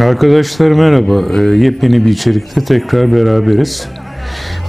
Arkadaşlar merhaba. Ee, Yepyeni bir içerikte tekrar beraberiz.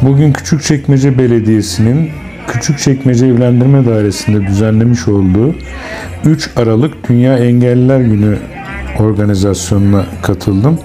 Bugün Küçükçekmece Belediyesi'nin Küçükçekmece Evlendirme Dairesi'nde düzenlemiş olduğu 3 Aralık Dünya Engelliler Günü organizasyonuna katıldım.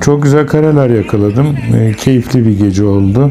Çok güzel kareler yakaladım. Ee, Keyifli bir gece oldu.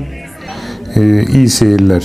Ee, İyi seyirler.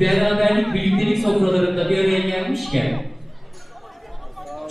Beraberlik, birliktelik sofralarında bir araya gelmişken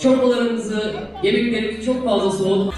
çorbalarımızı, yemeklerimizi çok fazla soğuk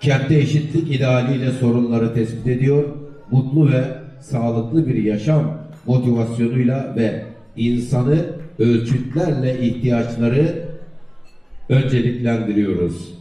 Kentte eşitlik idealiyle sorunları tespit ediyor, mutlu ve sağlıklı bir yaşam motivasyonuyla ve insanı ölçütlerle ihtiyaçları önceliklendiriyoruz.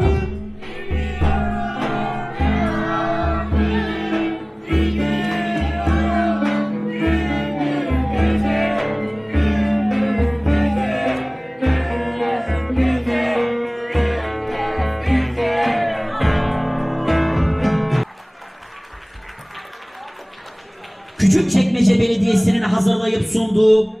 Hazırlayıp sunduğu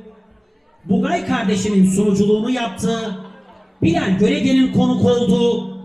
Bugay kardeşimin sunuculuğunu yaptığı Bilal Görege'nin konuk olduğu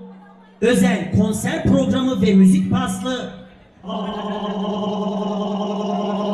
özel konser programı ve müzik paslı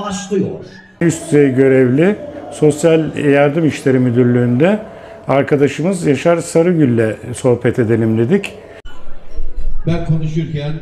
başlıyor. Üst düzey görevli Sosyal Yardım İşleri Müdürlüğü'nde arkadaşımız Yaşar Sarıgül'le sohbet edelim dedik. Ben konuşurken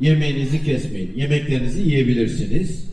yemeğinizi kesmeyin. Yemeklerinizi yiyebilirsiniz.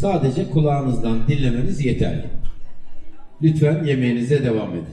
Sadece kulağınızdan dinlemeniz yeterli. Lütfen yemeğinize devam edin.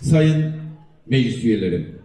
Sayın meclis üyelerim,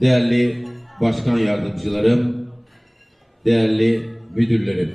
değerli başkan yardımcılarım, değerli müdürlerim,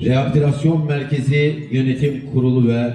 Rehabilitasyon Merkezi Yönetim Kurulu ve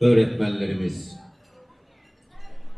öğretmenlerimiz,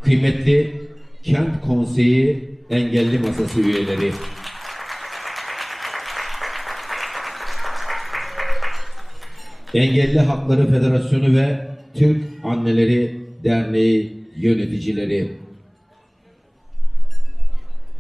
kıymetli Kent Konseyi Engelli Masası üyeleri, Engelli Hakları Federasyonu ve Türk Anneleri Derneği yöneticileri,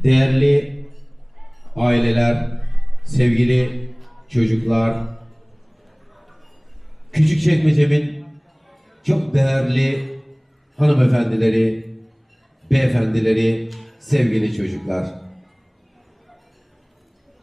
değerli aileler, sevgili çocuklar, Küçükçekmece'min çok değerli hanımefendileri, beyefendileri, sevgili çocuklar.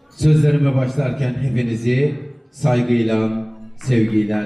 Sözlerime başlarken hepinizi saygıyla, sevgiyle,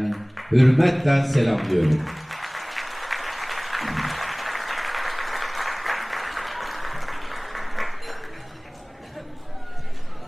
hürmetle selamlıyorum.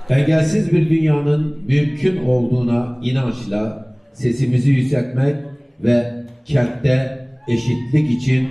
Engelsiz bir dünyanın mümkün olduğuna inançla sesimizi yükseltmek ve kentte eşitlik için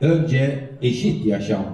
önce eşit yaşam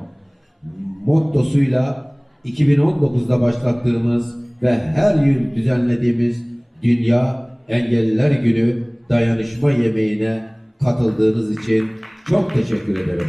mottosuyla 2019'da başlattığımız ve her yıl düzenlediğimiz Dünya Engelliler Günü dayanışma yemeğine katıldığınız için çok teşekkür ederim.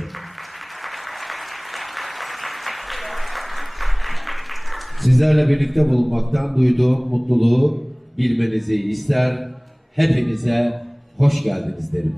Sizlerle birlikte bulunmaktan duyduğum mutluluğu bilmenizi ister. Hepinize hoş geldiniz derim.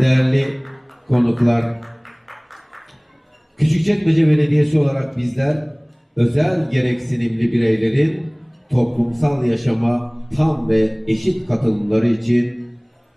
Değerli konuklar, Küçükçekmece Belediyesi olarak bizler özel gereksinimli bireylerin toplumsal yaşama tam ve eşit katılımları için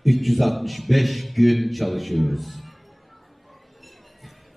365 gün çalışıyoruz.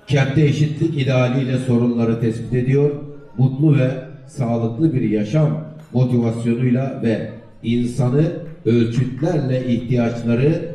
Kentte eşitlik idealiyle sorunları tespit ediyor, mutlu ve sağlıklı bir yaşam motivasyonuyla ve insanı ölçütlerle ihtiyaçları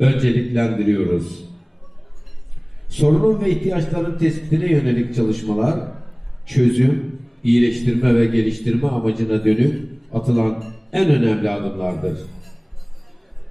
önceliklendiriyoruz. Sorunun ve ihtiyaçların tespitine yönelik çalışmalar, çözüm, iyileştirme ve geliştirme amacına dönük atılan en önemli adımlardır.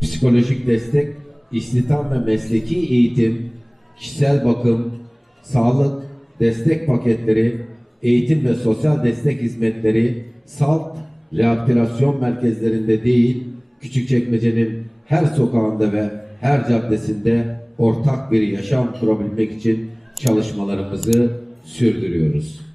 Psikolojik destek, istihdam ve mesleki eğitim, kişisel bakım, sağlık, destek paketleri, eğitim ve sosyal destek hizmetleri, salt, rehabilitasyon merkezlerinde değil, Küçükçekmece'nin her sokağında ve her caddesinde ortak bir yaşam kurabilmek için çalışmalarımızı sürdürüyoruz.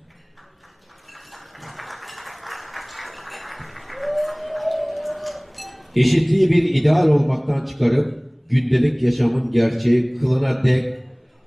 Eşitliği bir ideal olmaktan çıkarıp gündelik yaşamın gerçeği kılına dek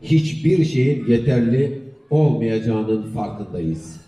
hiçbir şeyin yeterli olmayacağının farkındayız.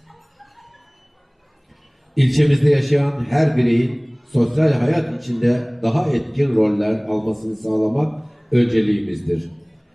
İlçemizde yaşayan her bireyin sosyal hayat içinde daha etkin roller almasını sağlamak önceliğimizdir.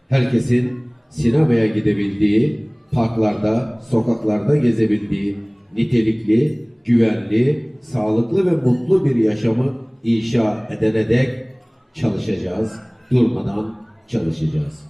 Herkesin sinemaya gidebildiği, parklarda, sokaklarda gezebildiği, nitelikli, güvenli, sağlıklı ve mutlu bir yaşamı inşa edene dek çalışacağız, durmadan çalışacağız.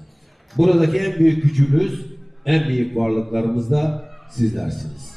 Buradaki en büyük gücümüz, en büyük varlıklarımız da sizlersiniz.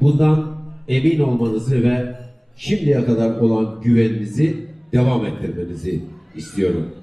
Bundan emin olmanızı ve şimdiye kadar olan güveninizi devam ettirmenizi istiyorum.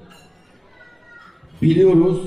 Biliyoruz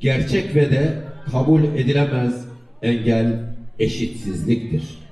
gerçek ve de kabul edilemez engel eşitsizliktir.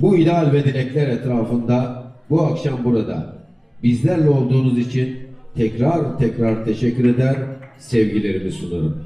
Bu ideal ve dilekler etrafında bu akşam burada bizlerle olduğunuz için tekrar tekrar teşekkür eder, sevgilerimi sunarım.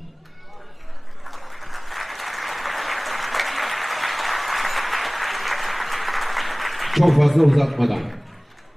Çok fazla uzatmadan.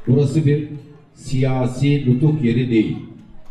Burası bir siyasi nutuk yeri değil.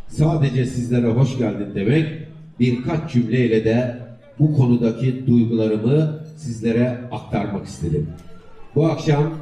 Sadece sizlere hoş geldin demek birkaç cümleyle de bu konudaki duygularımı sizlere aktarmak istedim. Bu akşam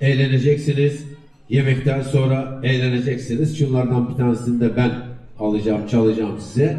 eğleneceksiniz. Yemekten sonra eğleneceksiniz. Şunlardan bir tanesini de ben alacağım, çalacağım size.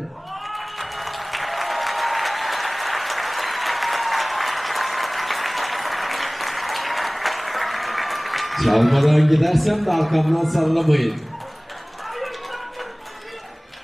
Çalmadan gidersem de arkamdan sallamayın.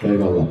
Eyvallah.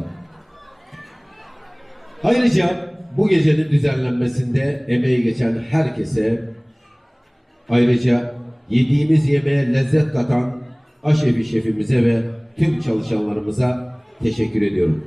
Ayrıca bu gecenin düzenlenmesinde emeği geçen herkese ayrıca yediğimiz yemeğe lezzet katan aşevi şefimize ve tüm çalışanlarımıza teşekkür ediyorum.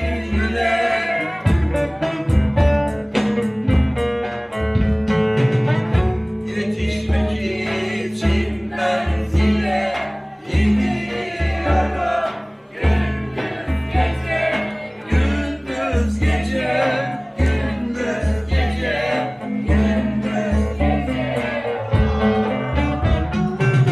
name, the.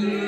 good.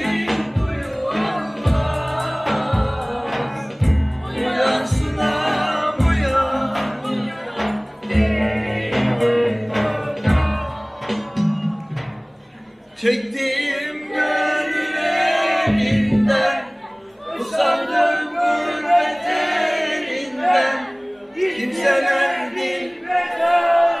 Kimseler bilmeden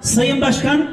Sayın Başkan,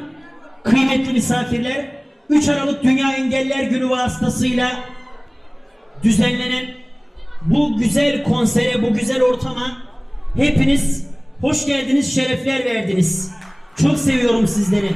kıymetli misafirler, 3 Aralık Dünya Engeller Günü vasıtasıyla düzenlenen bu güzel konsere, bu güzel ortama hepiniz hoş geldiniz, şerefler verdiniz. Çok seviyorum sizleri.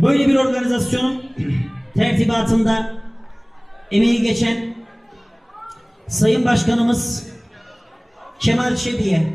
Böyle bir organizasyonun tertibatında emeği geçen Sayın Başkanımız Kemal Çebi'ye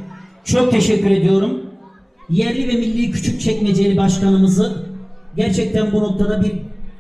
çok teşekkür ediyorum. Yerli ve milli küçük çekmeceli başkanımızı gerçekten bu noktada bir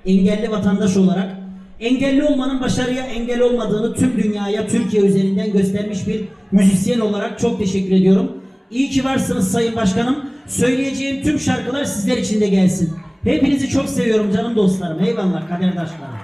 engelli vatandaş olarak engelli olmanın başarıya engel olmadığını tüm dünyaya Türkiye üzerinden göstermiş bir müzisyen olarak çok teşekkür ediyorum. İyi ki varsınız Sayın Başkanım. Söyleyeceğim tüm şarkılar sizler için de gelsin. Hepinizi çok seviyorum canım dostlarım. Eyvallah kaderdaşlarım.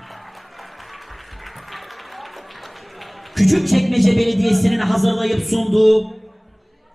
Küçükçekmece Belediyesi'nin hazırlayıp sunduğu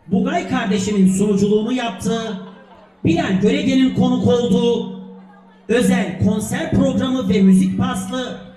Bugay kardeşimin sunuculuğunu yaptığı Bilal Görege'nin konuk olduğu özel konser programı ve müzik paslı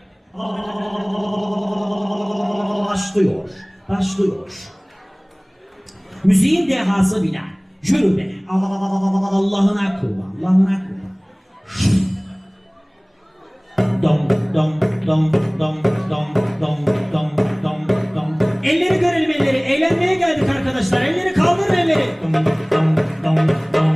başlıyor. Başlıyor. Müziğin dehası Bilal. Yürü be. Allah'ına kurban. Allah'ına kurban. Dom dom dom dom dom dom dom dom dom. Elleri görelim elleri. Eğlenmeye geldik arkadaşlar. Elleri kaldırın elleri. Dom dom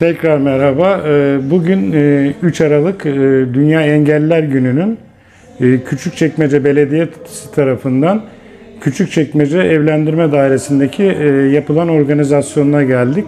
Tekrar merhaba. Ee, Bugün e, 3 Aralık e, Dünya Engelliler Günü'nün e, Küçükçekmece Belediyesi tarafından Küçükçekmece Evlendirme Dairesi'ndeki e, yapılan organizasyonuna geldik.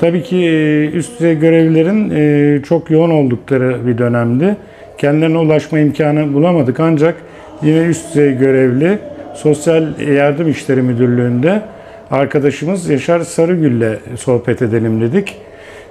Tabii ki e, üst düzey görevlilerin e, çok yoğun oldukları bir dönemdi. Kendilerine ulaşma imkanı bulamadık ancak yine üst düzey görevli Sosyal Yardım İşleri Müdürlüğü'nde arkadaşımız Yaşar Sarıgül'le sohbet edelim dedik.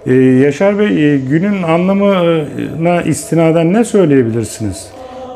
Ee, Yaşar Bey, e, günün anlamına istinaden ne söyleyebilirsiniz?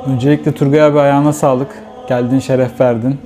Öncelikle Turgay abi ayağına sağlık. Geldin, şeref verdin.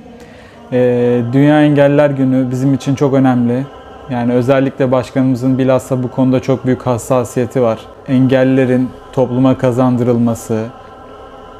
Ee, Dünya Engeller Günü bizim için çok önemli. Yani özellikle başkanımızın bilhassa bu konuda çok büyük hassasiyeti var. Engellilerin topluma kazandırılması,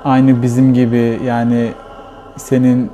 aynı bizim gibi yani senin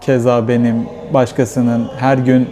keza benim, başkasının her gün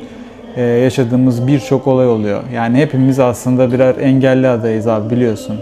yaşadığımız birçok olay oluyor. Yani hepimiz aslında birer engelli adayız abi biliyorsun.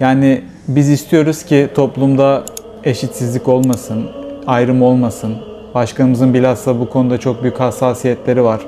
Yani Biz istiyoruz ki toplumda eşitsizlik olmasın, ayrım olmasın. Başkanımızın bilhassa bu konuda çok büyük hassasiyetleri var.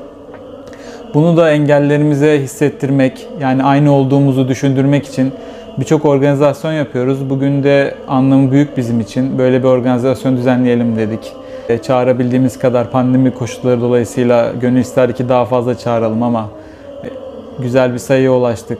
Bunu da engellerimize hissettirmek, yani aynı olduğumuzu düşündürmek için birçok organizasyon yapıyoruz. Bugün de anlamı büyük bizim için. Böyle bir organizasyon düzenleyelim dedik. E, Çağırabildiğimiz kadar pandemi koşulları dolayısıyla gönül ister ki daha fazla çağıralım ama e, güzel bir sayıya ulaştık.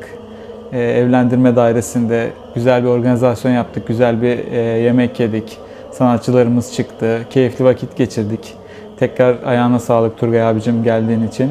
E, Evlendirme dairesinde güzel bir organizasyon yaptık, güzel bir yemek yedik. Sanatçılarımız çıktı, keyifli vakit geçirdik. Tekrar ayağına sağlık Turgay abicim geldiğin için.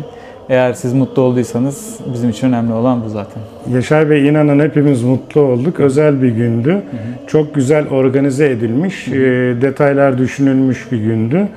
Eğer siz mutlu olduysanız bizim için önemli olan bu zaten. Yaşar Bey inanın hepimiz mutlu olduk. Özel bir gündü. Çok güzel organize edilmiş, e, detaylar düşünülmüş bir gündü.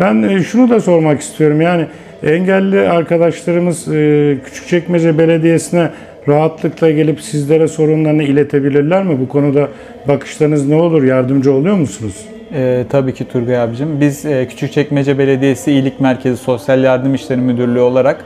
Ben e, şunu da sormak istiyorum. Yani engelli arkadaşlarımız e, Küçükçekmece Belediyesi'ne rahatlıkla gelip sizlere sorunlarını iletebilirler mi? Bu konuda bakışlarınız ne olur? Yardımcı oluyor musunuz? Ee, tabii ki Turgay abicim. Biz e, Küçükçekmece Belediyesi İyilik Merkezi Sosyal Yardım İşleri Müdürlüğü olarak e,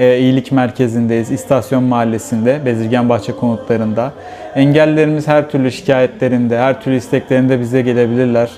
İyilik Merkezi'ndeyiz. İstasyon Mahallesi'nde, Bezirgen Bahçe konutlarında. Engellilerimiz her türlü şikayetlerinde, her türlü isteklerinde bize gelebilirler.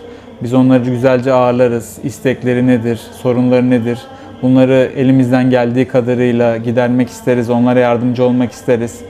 Biz onları güzelce ağırlarız. İstekleri nedir, sorunları nedir? Bunları elimizden geldiği kadarıyla gidermek isteriz, onlara yardımcı olmak isteriz.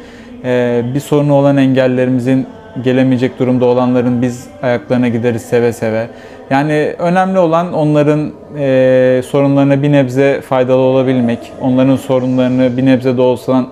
Ee, bir sorunu olan engellerimizin gelemeyecek durumda olanların biz ayaklarına gideriz seve seve. Yani önemli olan onların e, sorunlarına bir nebze faydalı olabilmek. Onların sorunlarını bir nebze de olsa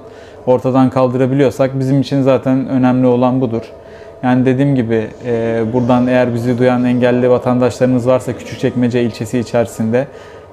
ortadan kaldırabiliyorsak bizim için zaten önemli olan budur. Yani dediğim gibi e, buradan eğer bizi duyan engelli vatandaşlarımız varsa Küçükçekmece ilçesi içerisinde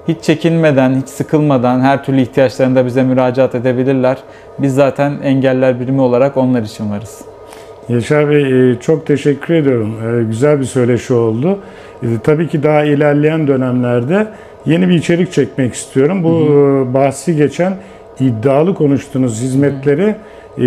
hiç çekinmeden, hiç sıkılmadan her türlü ihtiyaçlarında bize müracaat edebilirler. Biz zaten engeller birimi olarak onlar için varız. Yaşar Bey e, çok teşekkür ediyorum. E, Güzel bir söyleşi oldu. E, Tabii ki daha ilerleyen dönemlerde yeni bir içerik çekmek istiyorum. Bu e, bahsi geçen iddialı konuştuğunuz hizmetleri e,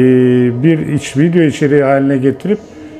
bir iç video içeriği haline getirip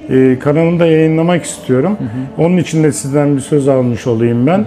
e, kanalımda yayınlamak istiyorum. Onun için de sizden bir söz almış olayım ben.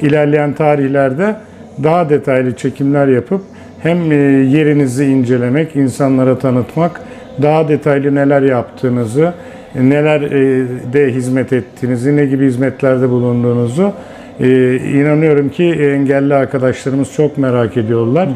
İlerleyen tarihlerde daha detaylı çekimler yapıp hem e, yerinizi incelemek, insanlara tanıtmak, daha detaylı neler yaptığınızı, neler e, de hizmet ettiğinizi, ne gibi hizmetlerde bulunduğunuzu e, inanıyorum ki engelli arkadaşlarımız çok merak ediyorlar.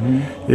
E,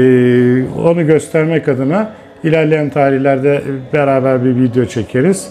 onu göstermek adına ilerleyen tarihlerde beraber bir video çekeriz.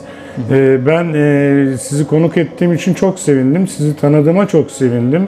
E, Ben e, sizi konuk ettiğim için çok sevindim. Sizi tanıdığıma çok sevindim.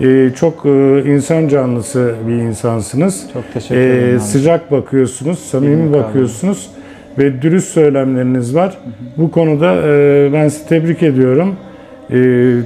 E, Çok e, insan canlısı bir insansınız. Çok teşekkür ederim abi. Sıcak bakıyorsunuz, samimi bakıyorsunuz ve dürüst söylemleriniz var. Bu konuda e, ben sizi tebrik ediyorum. E,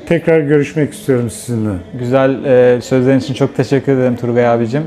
tekrar görüşmek istiyorum sizinle. Güzel e, sözlerin için çok teşekkür ederim Turgay abicim.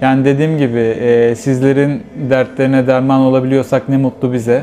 Yani dediğim gibi e, sizlerin dertlerine derman olabiliyorsak ne mutlu bize.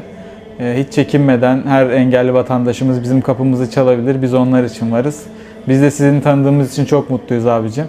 Hiç çekinmeden her engelli vatandaşımız bizim kapımızı çalabilir. Biz onlar için varız. Biz de sizin tanıdığımız için çok mutluyuz abicim.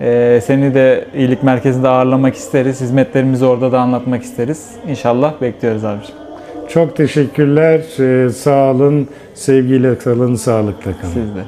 E, seni de iyilik merkezinde ağırlamak isteriz. Hizmetlerimizi orada da anlatmak isteriz. İnşallah bekliyoruz abicim. Çok teşekkürler. E, Sağ olun, sevgiyle kalın, sağlıkla kalın. Siz de.